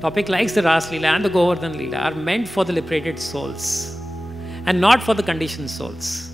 Topic like the Ras Leela and the Govardhan Leela are meant for the liberated souls and not for the conditioned souls.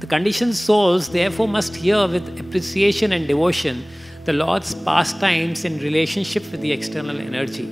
The conditioned souls therefore must hear with appreciation and devotion the Lord's pastimes in relationship with the external energy.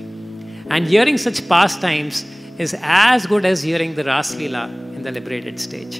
And hearing such pastimes is as good as hearing the Ras Leela in the liberated stage.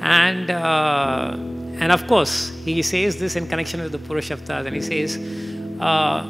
And, uh, and of course, he says this in connection with the Purusharthas, and he says, uh,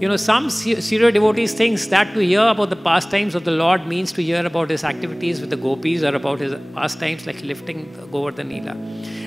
you know, some serious devotees think that to hear about the pastimes of the Lord means to hear about his activities with the gopis or about his pastimes like lifting Govardhan Leela.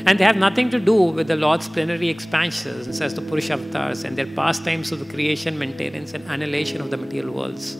And they have nothing to do with the Lord's plenary expansions as the Purusharthas and their pastimes of the creation, maintenance, and annihilation of the material worlds.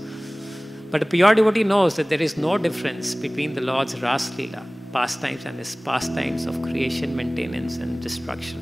But a pure devotee knows that there is no difference between the Lord's Ras Leela, pastimes, and his pastimes of creation, maintenance, and destruction.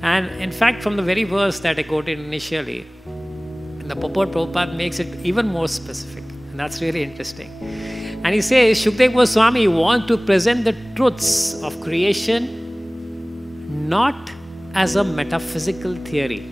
And in fact, from the very verse that I quoted initially, the purport Prabhupada makes it even more specific. And that's really interesting. And he says, Shukdev Goswami wants to present the truths of creation not as a metaphysical theory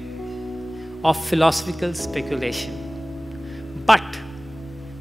of philosophical speculation, but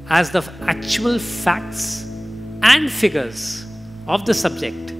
as the actual facts and figures of the subject,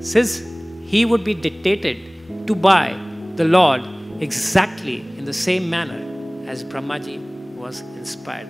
since he would be dictated to by the Lord exactly in the same manner as Brahmaji was inspired.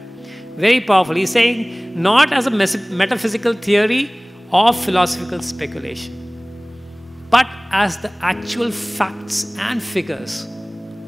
Very powerful. He's saying not as a metaphysical theory or philosophical speculation, but as the actual facts and figures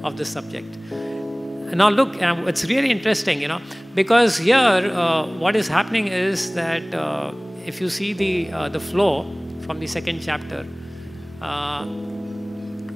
of the subject. Now, look, um, it's really interesting, you know, because here uh, what is happening is that uh, if you see the, uh, the flow from the second chapter, uh,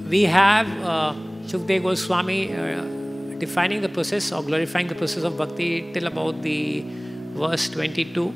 we have uh, Shukdev Goswami uh, defining the process or glorifying the process of bhakti till about the verse 22.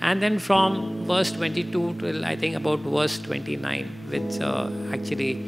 And then from verse 22 till I think about verse 29, which uh, actually,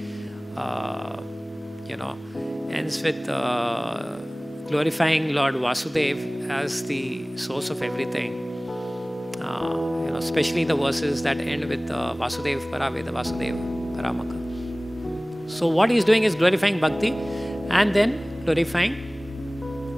uh, you know, ends with uh, glorifying Lord Vasudev as the source of everything. Uh, you know, especially the verses that end with uh, Vasudev Paraveda Vasudev Paramaka. So what he's doing is glorifying bhakti and then glorifying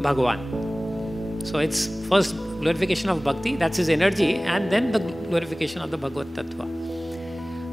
Bhagavan. So it's first glorification of bhakti, that's his energy, and then the glorification of the Bhagavad Tattva.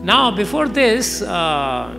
Now, before this, uh,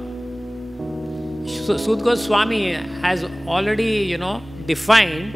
Suta Goswami has already, you know, defined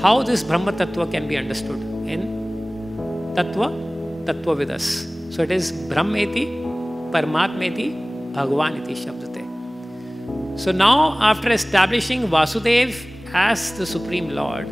how this Brahma Tattva can be understood in Tattva, Tattva Vidas. So it is Brahmeti, Paramatmeti, Bhagavan iti Shabdyate. So now, after establishing Vasudev as the Supreme Lord,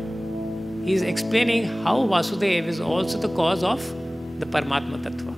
he is explaining how Vasudev is also the cause of the Paramatma Tattva.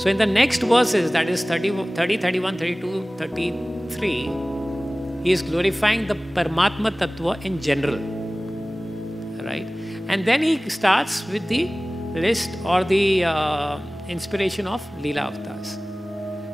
So, in the next verses, that is 30, 30 31, 32, 33, he is glorifying the Paramatma Tattva in general. Right? And then he starts with the list or the uh, inspiration of Leela avatars.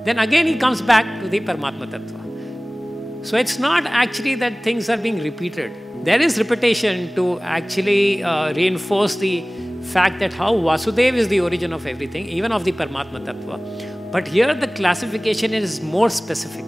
Then again he comes back to the Paramatma Tattva. So it's not actually that things are being repeated. There is repetition to actually uh, reinforce the fact that how Vasudev is the origin of everything, even of the Paramatma Tattva. But here the classification is more specific.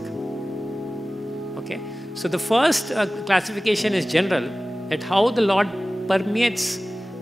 Okay? So the first uh, classification is general, that how the Lord permeates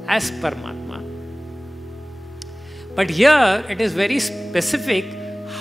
as Paramatma. But here it is very specific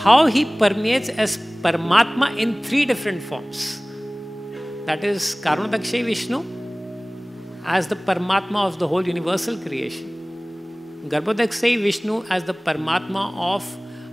how he permeates as Paramatma in three different forms. That is Karanodakashayi Vishnu as the Paramatma of the whole universal creation. Garbhodakashayi Vishnu as the Paramatma of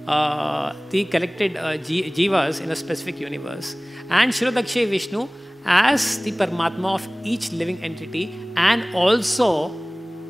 uh, the collected uh, jivas in a specific universe. And Kshirodakashayi Vishnu as the Paramatma of each living entity and also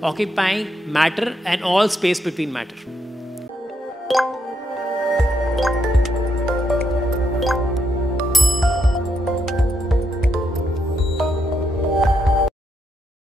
occupying matter and all space between matter.